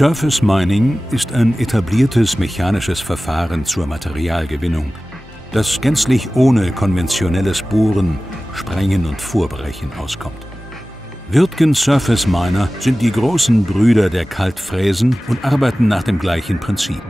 Surface Mining ist ein etabliertes mechanisches Verfahren zur Materialgewinnung, das gänzlich ohne konventionelles Bohren, Sprengen und Vorbrechen auskommt. Wirtgen Surface Miner sind die großen Brüder der Kaltfräsen und arbeiten nach dem gleichen Prinzip.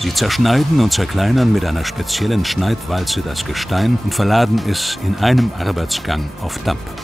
Sie zerschneiden und zerkleinern mit einer speziellen Schneidwalze das Gestein und verladen es in einem Arbeitsgang auf Dampfer.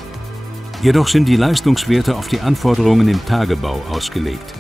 Jedoch sind die Leistungswerte auf die Anforderungen im Tagebau ausgelegt.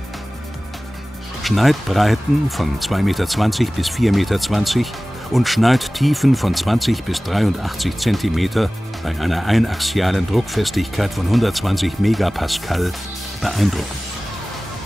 Schneidbreiten von 2,20 Meter bis 4,20 Meter und Schneidtiefen von 20 bis 83 cm bei einer einaxialen Druckfestigkeit von 120 Megapascal beeindrucken.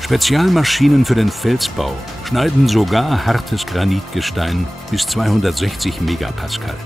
Spezialmaschinen für den Felsbau schneiden sogar hartes Granitgestein bis 260 Megapascal.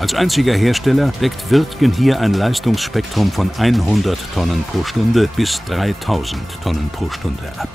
Als einziger Hersteller deckt Wirtgen hier ein Leistungsspektrum von 100 Tonnen pro Stunde bis 3000 Tonnen pro Stunde ab.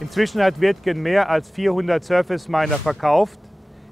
Inzwischen hat Wirtgen mehr als 400 Surface Miner verkauft.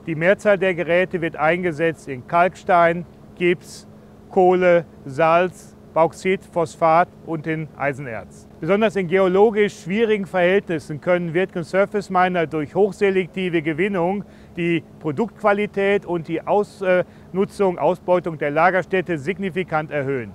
Die Mehrzahl der Geräte wird eingesetzt in Kalkstein, Gips, Kohle, Salz, Bauxit, Phosphat und in Eisenerz. Besonders in geologisch schwierigen Verhältnissen können Wirtgen Surface Miner durch hochselektive Gewinnung die Produktqualität und die Ausnutzung, Ausbeutung der Lagerstätte signifikant erhöhen.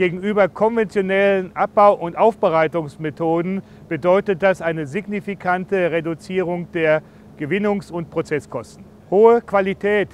Gegenüber konventionellen Abbau- und Aufbereitungsmethoden bedeutet das eine signifikante Reduzierung der Gewinnungs- und Prozesskosten. Hohe Qualität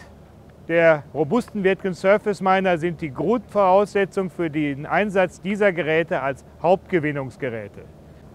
der robusten Wirtgen Surface Miner sind die Grundvoraussetzung für den Einsatz dieser Geräte als Hauptgewinnungsgeräte.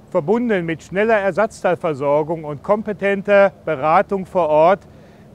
Verbunden mit schneller Ersatzteilversorgung und kompetenter Beratung vor Ort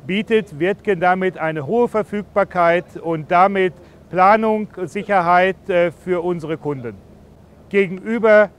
bietet Wirtgen damit eine hohe Verfügbarkeit und damit Planung und Sicherheit äh, für unsere Kunden. Gegenüber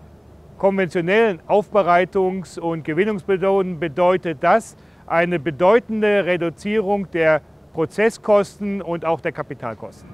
konventionellen Aufbereitungs- und Gewinnungsmethoden bedeutet das eine bedeutende Reduzierung der Prozesskosten und auch der Kapitalkosten.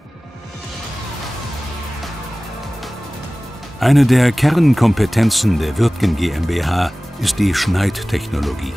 Eine der Kernkompetenzen der Wirtgen GmbH ist die Schneidtechnologie.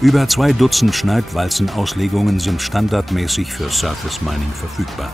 Über zwei Dutzend Schneidwalzenauslegungen sind standardmäßig für Surface Mining verfügbar.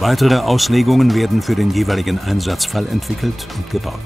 Weitere Auslegungen werden für den jeweiligen Einsatzfall entwickelt und gebaut.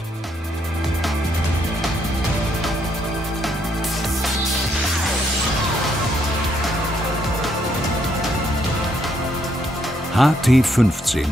HT15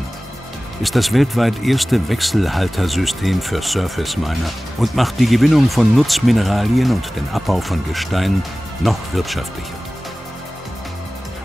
ist das weltweit erste Wechselhaltersystem für Surface Miner und macht die Gewinnung von Nutzmineralien und den Abbau von Gestein noch wirtschaftlicher.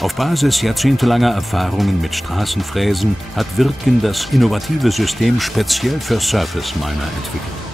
Auf Basis jahrzehntelanger Erfahrungen mit Straßenfräsen hat Wirtgen das innovative System speziell für Surface Miner entwickelt.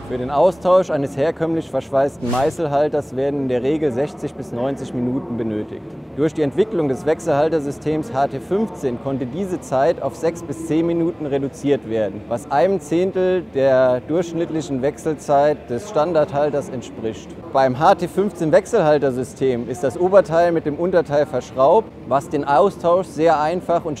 Für den Austausch eines herkömmlich verschweißten Meißelhalters werden in der Regel 60 bis 90 Minuten benötigt. Durch die Entwicklung des Wechselhaltersystems HT15 konnte diese Zeit auf 6 bis 10 Minuten reduziert werden, was einem Zehntel der durchschnittlichen Wechselzeit des Standardhalters entspricht. Beim HT15 Wechselhaltersystem ist das Oberteil mit dem Unterteil verschraubt, was den Austausch sehr einfach und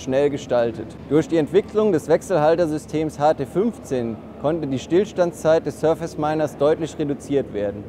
schnell gestaltet. Durch die Entwicklung des Wechselhaltersystems HT15 konnte die Stillstandszeit des Surface Miners deutlich reduziert werden.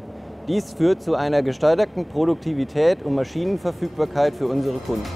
Dies führt zu einer gesteigerten Produktivität und Maschinenverfügbarkeit für unsere Kunden.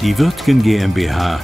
Die Wirtgen GmbH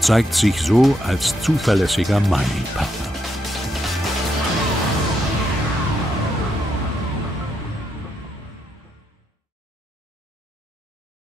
zeigt sich so als zuverlässiger Mining-Partner.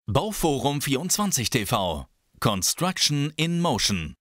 Bauforum 24 TV Construction in Motion